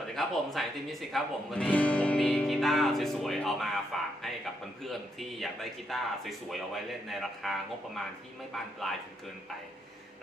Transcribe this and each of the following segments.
วัสดีครับผมสายติมิสิกครับผมวันนี้ผมมีกีตาร์สวยๆเอามาฝากให้กับเพื่อนๆที่อยากได้กีตาร์สวยๆเอาไว้เล่นในราคางบประมาณที่ไม่บานปลายจนเกินไป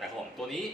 นะครับผมตัวนี้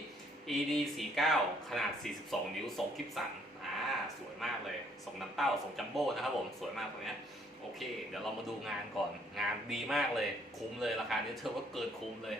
ED 49ขนาด 42 นิ้วทรงกิฟสันอ่าสวยมากเลยทรงน้ำเต้าทรงจัมโบ้นะครับผมสวยมากตัวนี้โอเค เดี๋ยวเรามาดูงานก่อนงานดีมากเลยคุ้มเลยราคานี้เธอว่าเกินคุ้มเลย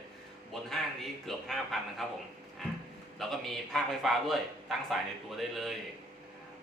บนห้างนี้เกือบ 5,000 นะครับผมอ่าแล้วก็มีภาคไฟฟ้าด้วยตั้งสายในตัวได้เลย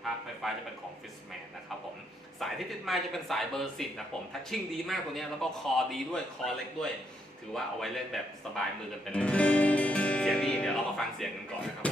ภาคไฟฟ้าจะเป็นของ f i s m a n นะครับผมสายที่ติดมาจะเป็นสายเบอร์สิบนะผมทัชชิ่งดีมากตัวนี้แล้วก็คอดีด้วยคอเล็กด้วย ถือว่าเอาไว้เล่นแบบสบายมือกันไปเลย เสียงดีเดี๋ยวเรามาฟังเสียงกันก่อนนะครับ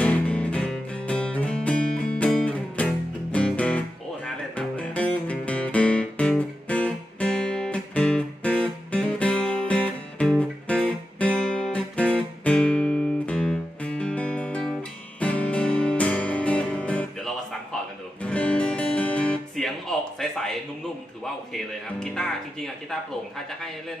นุ่มๆ ถือว่าโอเคเลยนะครับกีตาร์จริงๆอะกีตาร์โปร่งถ้าจะให้เล่น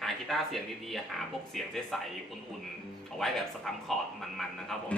หากีตาร์เสียงดีๆ หาพวกเสียงใสๆอุ่นๆ เอาไว้แบบสตัมคอร์ดมันๆ นะครับผม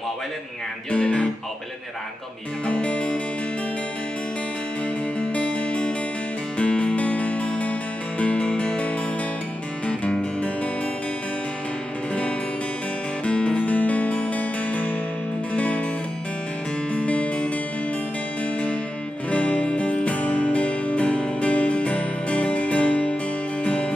ผมเอาไว้เล่นงานเยอะเลยนะ เอาไปเล่นในร้านก็มีนะครับ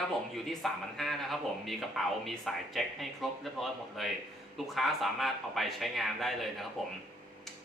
ไม่แพงครับผมอยู่ที่ 3 5 0 0นะครับผมมีกระเป๋ามีสายแจ็คให้ครบเรียบร้อยหมดเลย ลูกค้าสามารถเอาไปใช้งานได้เลยนะครับผม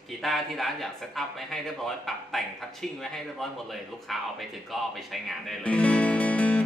กีตาร์ที่ร้านอยากเซตอัพไว้ให้เรียบร้อยปรับแต่งทัชชิ่งไว้ให้เรียบร้อยหมดเลย ลูกค้าเอาไปถึงก็เอาไปใช้งานได้เลย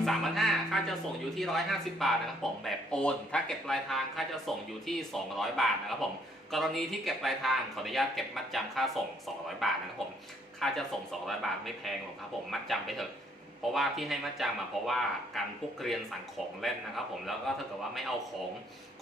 3 5 0 0ค่าจะส่งอยู่ที่ 150 บาทนะครับผมแบบโอน ถ้าเก็บปลายทางค่าจะส่งอยู่ที่ 200 บาทนะครับผมกรณีที่เก็บปลายทางขออนุญาตเก็บมัดจำค่าส่ง 200 บาทนะครับผมค่าจะส่ง 200 บาทไม่แพงหรอกครับผมมัดจำไปเถอะ เพราะว่าที่ให้มัดจำอะเพราะว่าการพวกเกรียนสั่งของเล่นนะครับ ผมแล้วก็ถ้าเกิดว่าไม่เอาของ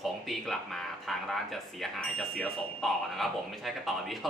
ของตีกลับมาทางร้านจะเสียหายจะเสียสองต่อนะครับ ผมไม่ใช่แค่ต่อเดียว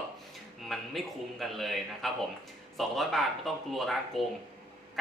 มันไม่คุ้มกันเลยนะครับ ผม 200 บาทไม่ต้องกลัวร้านโกง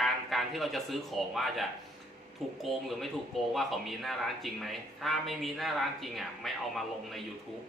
การการที่เราจะซื้อของว่าจะถูกโกงหรือไม่ถูกโกงว่าเขามีหน้าร้านจริงไหม ถ้าไม่มีหน้าร้านจริงอะไม่เอามาลงใน YouTube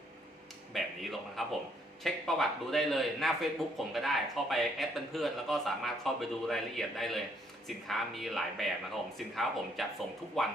แบบนี้ลงนะครับผม เช็คประวัติดูได้เลยหน้า Facebook ผมก็ได้เข้าไปแอดเป็นเพื่อนแล้วก็สามารถเข้าไปดูรายละเอียดได้เลย สินค้ามีหลายแบบนะครับผมสินค้าผมจัดส่งทุกวัน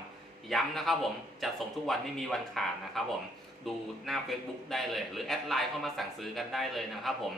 ย้ำนะครับผมจัดส่งทุกวันไม่มีวันขาดนะครับผมดูหน้า Facebook ได้เลย หรือแอดไลน์เข้ามาสั่งซื้อกันได้เลยนะครับผม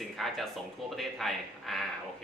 สินค้าจัดส่งทั่วประเทศไทยอ่าโอเค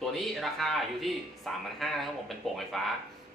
ตัวนี้ราคาอยู่ที่ 3 5 0 0นะครับผมเป็นโป่งไฟฟ้า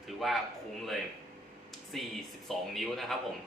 ถือว่าคุ้มเลย 42 นิ้วนะครับผม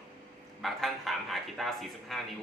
บางท่านถามหากีตาร์ 45 นิ้ว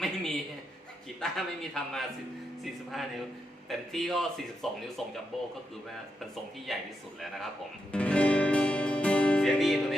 ไม่มีกีตาร์ไม่มีทำมา45 นิ้วเต็มที่ก็ 42 นิ้วทรงจัมโบ้ก็คือว่าเป็นทรงที่ใหญ่ที่สุดแล้วนะครับผม เสียงดีตัวนี้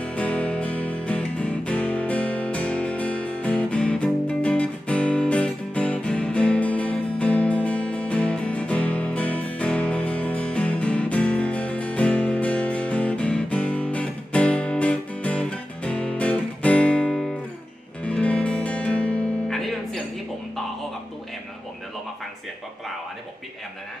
เสียงเปล่าๆอันนี้บอกปิดแอมแล้วนะ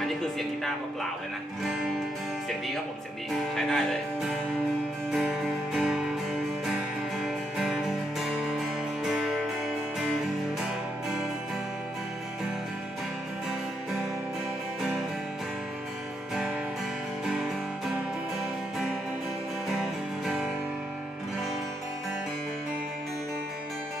อันนี้คือเสียงกีตาร์เปล่าๆเลยนะ เสียงดีครับผมเสียงดีใช้ได้เลย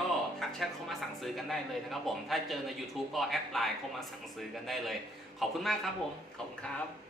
ก็ทักแชทเข้ามาสั่งซื้อกันได้เลยนะครับผม ถ้าเจอใน YouTube ก็แอดไลน์เข้ามาสั่งซื้อกันได้เลย ขอบคุณมากครับผม ขอบคุณครับ